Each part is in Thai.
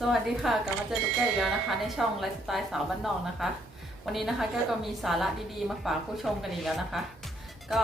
สวัสดีค่ะกลับมาเจอกับแก้วอีกแล้วนะคะ ในช่องไลฟ์สไตล์สาวบ้านนอกนะคะ วันนี้นะคะแก้วก็มีสาระดีๆมาฝากผู้ชมกันอีกแล้วนะคะ ก็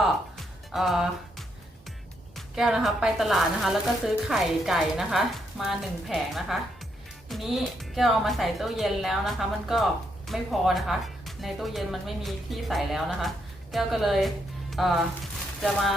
แก้วนะคะไปตลาดนะคะ แล้วก็ซื้อไข่ไก่นะคะ มาหนึ่งแผงนะคะ ทีนี้แก้วเอามาใส่ตู้เย็นแล้วนะคะ มันก็ไม่พอนะคะ ในตู้เย็นมันไม่มีที่ใส่แล้วนะคะ แก้วก็เลยเจะมา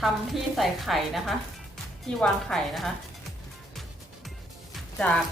ทำที่ใส่ไข่นะคะ ที่วางไข่นะคะ จาก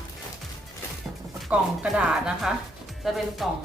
กล่องกระดาษนะคะ จะเป็นกล่อง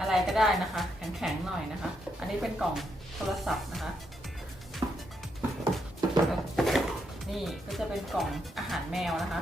อะไรก็ได้นะคะ แข็งๆหน่อยนะคะ อันนี้เป็นกล่องโทรศัพท์นะคะ นี่ก็จะเป็นกล่องอาหารแมวนะคะ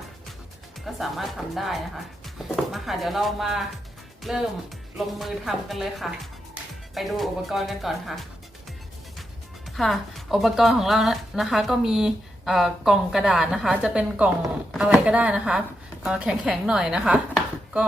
ก็สามารถทำได้นะคะ มาค่ะเดี๋ยวเรามาเริ่มลงมือทำกันเลยค่ะ ไปดูอุปกรณ์กันก่อนค่ะ ค่ะ อุปกรณ์ของเรานะนะคะ ก็มี กล่องกระดาษนะคะ จะเป็นกล่องอะไรก็ได้นะคะแข็งๆหน่อยนะคะ ก็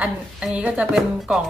อันอันนี้ก็จะเป็นกล่อง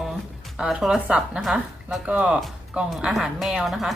อโทรศัพท์นะคะ แล้วก็กล่องอาหารแมวนะคะ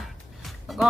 แล้วก็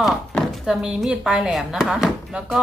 จะมีมีดปลายแหลมนะคะ แล้วก็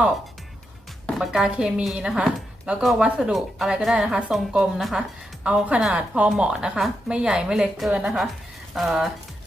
ปากกาเคมีนะคะ แล้วก็วัสดุอะไรก็ได้นะคะ ทรงกลมนะคะ เอาขนาดพอเหมาะนะคะ ไม่ใหญ่ไม่เล็กเกินนะคะ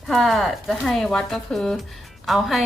ถ้าจะให้วัดก็คือเอาให้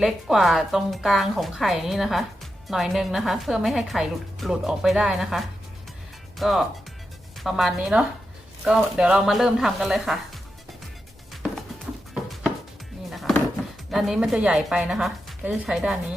เล็กกว่าตรงกลางของไข่นี่นะคะ หน่อยนึงนะคะ เพื่อไม่ให้ไข่หลุดหลุดออกไปได้นะคะ ก็ประมาณนี้เนาะก็เดี๋ยวเรามาเริ่มทำกันเลยค่ะ นี่นะคะ ด้านนี้มันจะใหญ่ไปนะคะ ก็จะใช้ด้านนี้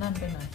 นั่นไปหน่อย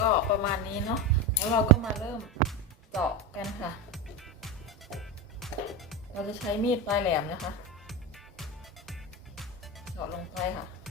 ก็ประมาณนี้เนาะ แล้วเราก็มาเริ่มเจาะกันค่ะ เราจะใช้มีดปลายแหลมนะคะ เจาะลงไปค่ะ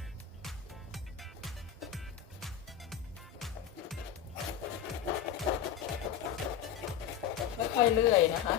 ค่อยๆเลื่อยนะคะ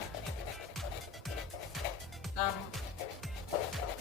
ตาม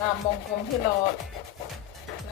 ตามวงกลมที่เรา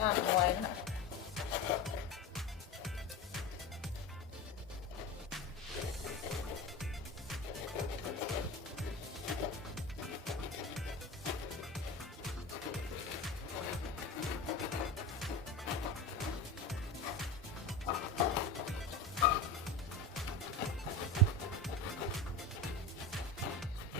ลากเอาไว้นะคะ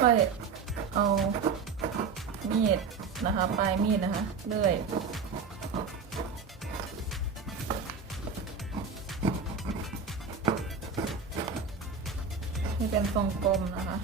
ค่อยๆเอามีดนะคะปลายมีดนะคะเลื่อยให้เป็นทรงกลมนะคะ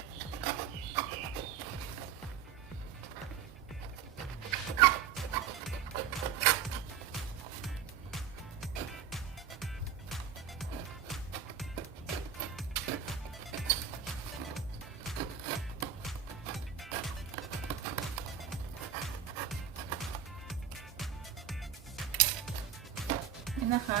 นี่นะคะ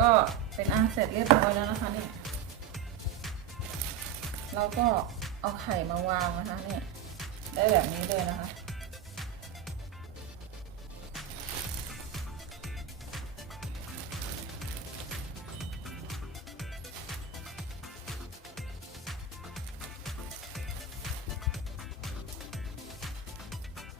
ก็เป็นอันเสร็จเรียบร้อยแล้วนะคะเนี่ยเราก็เอาไข่มาวางนะคะเนี่ยได้แบบนี้เลยนะคะ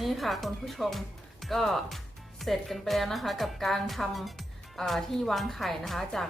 นี่ค่ะคุณผู้ชมก็เสร็จกันไปแล้วนะคะ กับการทำอ่าที่วางไข่นะคะ จาก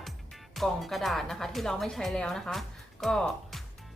กล่องกระดาษนะคะ ที่เราไม่ใช้แล้วนะคะ ก็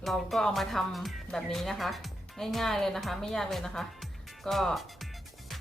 เราก็เอามาทำแบบนี้นะคะ ง่ายๆเลยนะคะ ไม่ยากเลยนะคะ ก็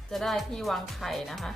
จะได้ที่วางไข่นะคะ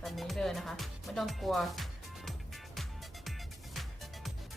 แบบนี้เลยนะคะ ไม่ต้องกลัว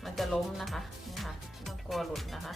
มันจะล้มนะคะนี่ค่ะไม่ต้องกลัวหลุดนะคะ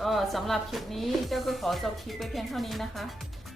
ก็สำหรับคลิปนี้เจ้าก็ขอจบคลิปไปเพียงเท่านี้นะคะ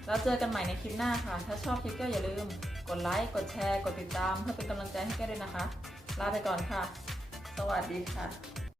แล้วเจอกันใหม่ในคลิปหน้าค่ะ ถ้าชอบคลิปก็อย่าลืม กดไลค์ กดแชร์ กดติดตาม เพื่อเป็นกำลังใจให้แก้ด้วยนะคะ ลาไปก่อนค่ะ สวัสดีค่ะ